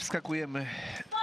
wskakujemy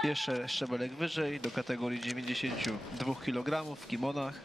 jeszcze szczebelek wyżej do kategorii 92 kg w kimonach.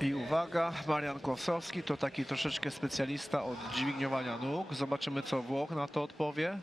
I uwaga, Marian Kłosowski to taki troszeczkę specjalista od dźwigniowania nóg. Zobaczymy co Włoch na to odpowie.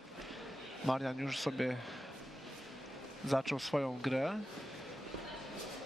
Marian już sobie zaczął swoją grę.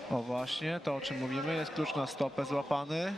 O właśnie, to o czym mówimy, jest klucz na stopę złapany.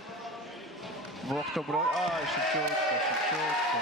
Włoch to broń. Aj, szybciutko, szybciutko.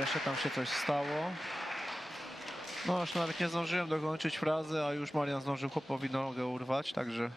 Jeszcze tam się coś stało. No już nawet nie zdążyłem dokończyć frazy, a już Marian zdążył chłopowi nogę urwać, także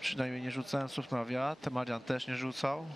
przynajmniej nie rzucałem słów na wiatr. Marian też nie rzucał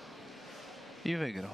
i wygrał.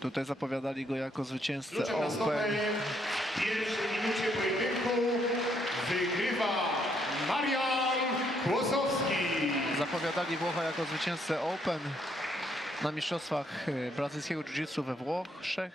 Tutaj zapowiadali go jako zwycięzcę Open. Zapowiadali Włocha jako zwycięzcę Open na mistrzostwach e, brazylijskiego jiu-jitsu we Włoszech.